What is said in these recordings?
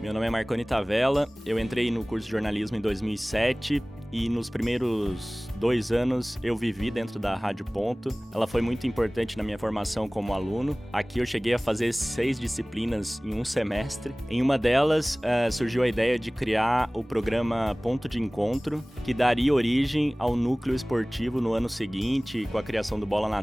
Meu nome é Marconi Tavella, eu entrei no curso de jornalismo em 2007 e nos primeiros dois anos eu vivi dentro da Rádio Ponto. Ela foi muito importante na minha formação como aluno. Aqui eu cheguei a fazer seis disciplinas em um semestre. Em uma delas uh, surgiu a ideia de criar o programa Ponto de Encontro, que daria origem ao núcleo esportivo no ano seguinte, com a criação do Bola na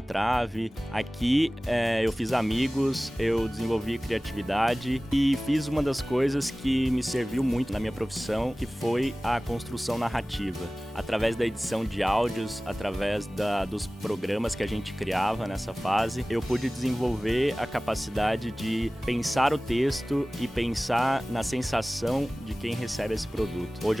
Trave. Aqui uh, eu fiz amigos, eu desenvolvi criatividade e fiz uma das coisas que me serviu muito na minha profissão, que foi a construção narrativa através da edição de áudios, através da, dos programas que a gente criava nessa fase, eu pude desenvolver a capacidade de pensar o texto e pensar na sensação de quem recebe esse produto. Hoje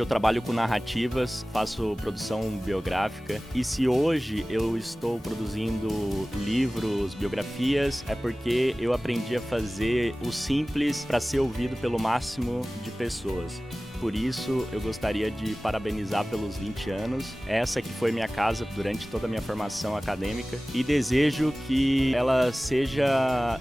eu trabalho com narrativas, faço produção biográfica e se hoje eu estou produzindo livros, biografias, é porque eu aprendi a fazer o simples para ser ouvido pelo máximo de pessoas. Por isso, eu gostaria de parabenizar pelos 20 anos, essa que foi minha casa durante toda a minha formação acadêmica, e desejo que ela seja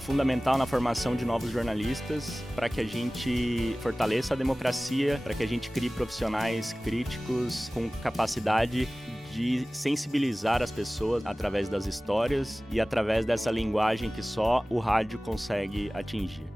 fundamental na formação de novos jornalistas, para que a gente fortaleça a democracia, para que a gente crie profissionais críticos com capacidade de sensibilizar as pessoas através das histórias e através dessa linguagem que só o rádio consegue atingir.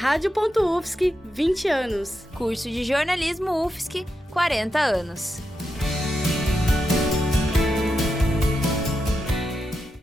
Rádio.UFSC, 20 anos. Curso de jornalismo UFSC, 40 anos.